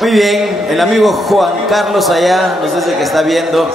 Muy bien, el amigo Juan Carlos allá nos dice que está viendo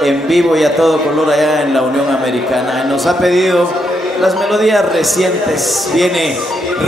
en vivo y a todo color allá en la Unión Americana. Nos ha pedido las melodías recientes. Viene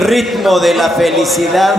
Ritmo de la Felicidad,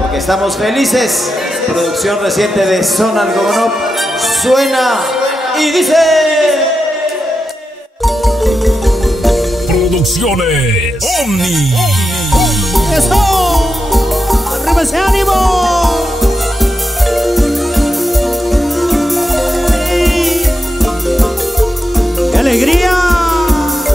porque estamos felices. Producción reciente de Son Algodono. Suena y dice... Producciones Omni. ¡Eso!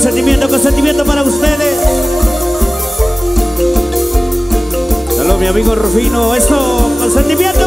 Sentimiento, con sentimiento para ustedes. Salud, mi amigo Rufino. Eso, con sentimiento,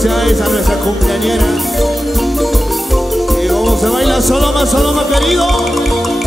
felicidades a nuestra cumpleañera. Y cómo se baila Soloma, Soloma querido.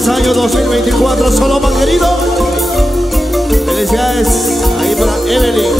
Feliz año 2024, Soloma querido. Felicidades ahí para Evelyn.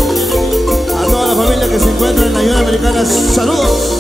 A toda la familia que se encuentra en la Unión Americana, saludos.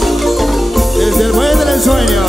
Desde el Muelle del Ensueño.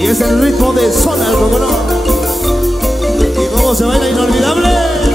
Y es el ritmo de zona, ¿cómo no? ¿Y cómo se baila inolvidable?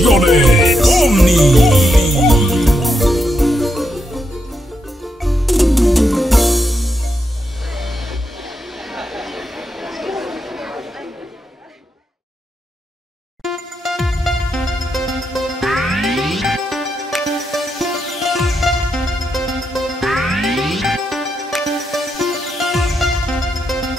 Producciones.